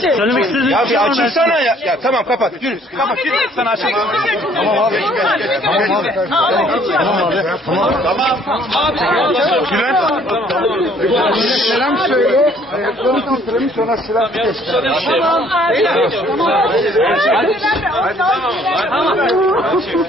Söylemek istediğiniz Ya bir şey açılsana ya. Ya tamam kapat. Yürü. Kapat. Yürü. Sana açayım. Tamam abi. Tamam abi. Tamam abi. Tamam. Selam söyle. Ayaklarını kaldırın sonra silah göster.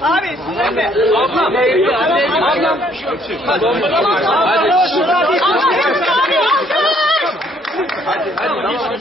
Abi size mi?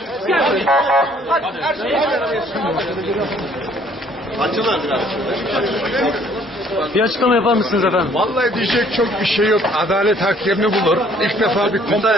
Bir açıklama yapar mısınız efendim? Vallahi diyecek çok bir şey yok. Adalet hak yerini bulur. İlk defa bir komplo.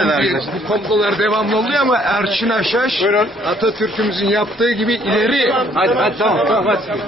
Bu komplolar devamlı oluyor ama Erçin Aşaş Atatürk'ümüzün yaptığı gibi ileri. Hadi hadi tamam tamam hadi.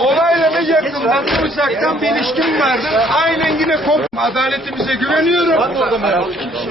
Olayla ne yakından ne uzaktan bir ilişkim vardır. Aynen komplo. Adaletimize güveniyorum.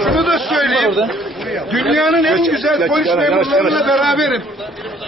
Şunu da söyleyeyim. Dünyanın en güzel polis memurlarıyla beraberim.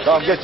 Tamam geç.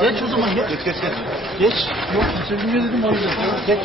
Geç o zaman geç. Geç geç geç. Geç. Yok söylemiyor dedim o yüzden. Geç.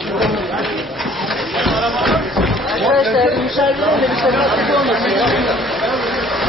Arkadaşlar müsaade de bir sakatlık olmasın ya.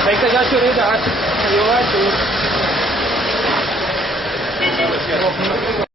Bekle gel şuraya da artık yavaş yavaş.